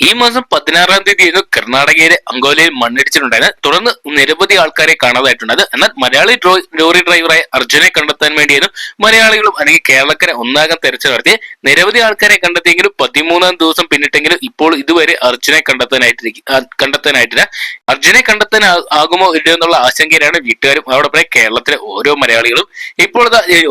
ഈ മാസം പതിനാറാം തീയതിയായിരുന്നു കർണാടകയിലെ അങ്കോലയിൽ മണ്ണിടിച്ചിട്ടുണ്ടായത് തുടർന്ന് നിരവധി ആൾക്കാരെ കാണാതായിട്ടുണ്ടായത് എന്നാൽ മലയാളി ലോറി ഡ്രൈവറായ അർജുനെ കണ്ടെത്താൻ വേണ്ടിയായിരുന്നു മലയാളികളും അല്ലെങ്കിൽ കേരളക്കാരെ ഒന്നാകം തെരച്ചിൽ നടത്തിയ നിരവധി ആൾക്കാരെ കണ്ടെത്തിയെങ്കിലും പതിമൂന്നാം ദിവസം പിന്നിട്ടെങ്കിലും ഇപ്പോൾ ഇതുവരെ അർജുനെ കണ്ടെത്താനായിട്ടിരിക്കും ആ, കണ്ടെത്താനായിട്ടില്ല. അർജുനെ കണ്ടെത്താൻ ആകുമോ ഇല്ലയോ എന്നുള്ള ആശങ്കയിലാണ് വീട്ടുകാരും അതോടൊപ്പം കേരളത്തിലെ ഓരോ മലയാളികളും ഇപ്പോൾ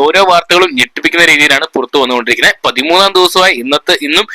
ഓരോ വാർത്തകളും ഞെട്ടിപ്പിക്കുന്ന രീതിയിലാണ് പുറത്തു വന്നുകൊണ്ടിരിക്കുന്നത്. പതിമൂന്നാം ദിവസമായി ഇന്നത്തെ ഇന്നും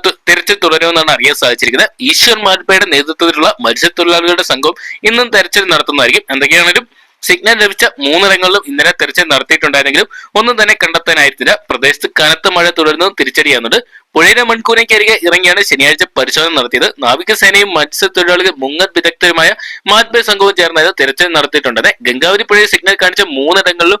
തെരച്ചിൽ തുടരുമെന്നാണ് അറിയാൻ സാധിച്ചിരിക്കുന്നത്. ഈശ്വർ മാൽപ്പയുടെ നേതൃത്വത്തിലുള്ള മത്സ്യത്തൊഴിലാളികളുടെ സംഘം ഇന്നും തെരച്ചിൽ നടത്തുന്നതായിരിക്കും. എന്തൊക്കെയാണെങ്കിലും സിഗ്നൽ ലഭിച്ച മൂന്നിടങ്ങളിലും ഇന്നലെ തെരച്ചിൽ നടത്തിയിട്ടുണ്ടായിരുന്നെങ്കിലും ഒന്നും തന്നെ കണ്ടെത്താനായിരുന്നില്ല. പ്രദേശത്ത് കനത്ത മഴ തുടരുന്നതും തിരിച്ചടിയാകുന്നുണ്ട് പുഴയിലെ മൺകൂനയ്ക്കരികെ ഇറങ്ങിയാണ് ശനിയാഴ്ച പരിശോധന നടത്തിയത്. നാവികസേനയും മത്സ്യത്തൊഴിലാളികൾ മുങ്ങൽ വിദഗ്ധരുമായ മാധ്യമ സംഘവും ചേർന്നത് തിരച്ചിൽ നടത്തിയിട്ടുണ്ട് ഗംഗാവരി പുഴയിൽ സിഗ്നൽ കാണിച്ച മൂന്നിടങ്ങളിലും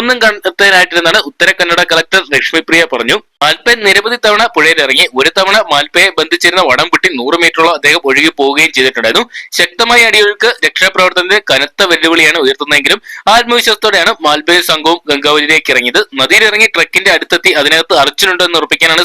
ഒന്നും കണ്ടെത്താനായിട്ടിരുന്നാണ് ഉത്തര കന്നഡ കളക്ടർ ലക്ഷ്മിപ്രിയ പറഞ്ഞു. മാൽപ്പയ നിരവധി തവണ പുഴയിലിറങ്ങി. ഒരു തവണ മാൽപ്പയെ ബന്ധിച്ചിരുന്ന വടം പൊട്ടി നൂറ് മീറ്ററോളം അദ്ദേഹം ഒഴുകി പോവുകയും ചെയ്തിട്ടുണ്ടായിരുന്നു. ശക്തമായ അടിയൊഴുക്ക് രക്ഷാപ്രവർത്തനത്തിന് കനത്ത വെല്ലുവിളിയാണ് ഉയർത്തുന്നതെങ്കിലും ആത്മവിശ്വാസത്തോടെയാണ് മാൽപ്പയ സംഘവും ഗംഗാവരിയിലേക്ക് ഇറങ്ങിയത്. നദിയിലിറങ്ങി ട്രക്കിന്റെ അടുത്തെത്തി അതിനകത്ത് അർജുനുണ്ടോ എന്ന് ഉറപ്പിക്കാനാണ്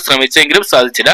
ശ്രമിച്ചെങ്കിലും സാധിച്ചില്ല.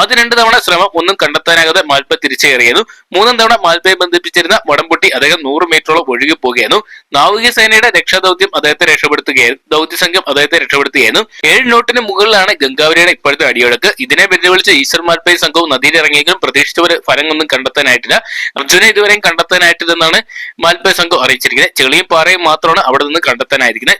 ആദ്യ രണ്ട് തവണ ശ്രമം ഒന്നും കണ്ടെത്താനാകാതെ മാൽപ്പ തിരിച്ചേറിയിരുന്നു. മൂന്നാം തവണ മാൽപ്പയെ ബന്ധിപ്പിച്ചിരുന്ന വടംപൊട്ടി അദ്ദേഹം നൂറ് മീറ്ററോളം ഒഴുകി പോകുകയായിരുന്നു. നാവികസേനയുടെ രക്ഷാദൌത്യം അദ്ദേഹത്തെ രക്ഷപ്പെടുത്തുകയായിരുന്നു. ദൗത്യസംഘം അദ്ദേഹത്തെ രക്ഷപ്പെടുത്തുകയായിരുന്നു ഏഴ് നോട്ടിന് മുകളിലാണ് ഗംഗാവലിയുടെ ഇപ്പോഴത്തെ അടിയൊഴുക്ക്. ഇതിനെ വെല്ലുവിളിച്ച് ഈശ്വർ മാൽപ്പയ സംഘവും നദിയിലിറങ്ങിയെങ്കിലും പ്രതീക്ഷിച്ച ഒരു ഫലമൊന്നും കണ്ടെത്താനായിട്ടില്ല. അർജുനെ ഇതുവരെയും കണ്ടെത്താനായിട്ടില്ലെന്നാണ് മാൽപ്പയ സംഘം അറിയിച്ചിരിക്കുന്നത്. ചെളിയും പാറയും മാത്രമാണ് അവിടെ നിന്ന് കണ്ടെത്താനായിരിക്കുന്നത്.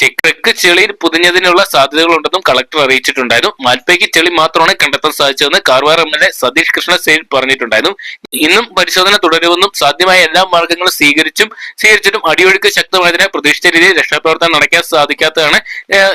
ചെക്ക് ചെളിയിൽ പുതിഞ്ഞതിനുള്ള സാധ്യതകളുണ്ടെന്നും കളക്ടർ അറിയിച്ചിട്ടുണ്ടായിരുന്നു. മാൽപ്പയ്ക്ക് ചെളി മാത്രമാണ് കണ്ടെത്താൻ സാധിച്ചതെന്ന് Karwar M L A Satish Krishna Sail പറഞ്ഞിട്ടുണ്ടായിരുന്നു. ഇന്നും പരിശോധന തുടരുമെന്നും സാധ്യമായ എല്ലാ മാർഗങ്ങളും സ്വീകരിച്ചും സ്വീകരിച്ചിട്ടും അടിയൊഴുക്ക് ശക്തമായതിനെ പ്രതീക്ഷിച്ച രീതിയിൽ രക്ഷാപ്രവർത്തനം നടക്കാൻ സാധിക്കാത്തതാണ്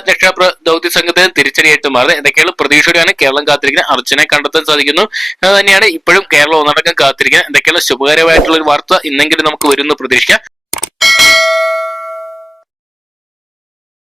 രക്ഷാപ്ര ദൗത്യ സംഘത്തിന് തിരിച്ചടിയായിട്ട് മാറുന്നത്. എന്തൊക്കെയാണ് പ്രതീക്ഷയോടെയാണ് കേരളം കാത്തിരിക്കുന്നത്? അർജുനെ കണ്ടെത്താൻ സാധിക്കുന്നു. അത് തന്നെയാണ് ഇപ്പോഴും കേരളം ഒന്നടക്കം കാത്തിരിക്കുന്നത്. എന്തൊക്കെയാണ് ശുഭകരമായിട്ടുള്ള ഒരു വാർത്ത ഇന്നെങ്കിലും നമുക്ക് വരുന്നു പ്രതീക്ഷിക്കാം.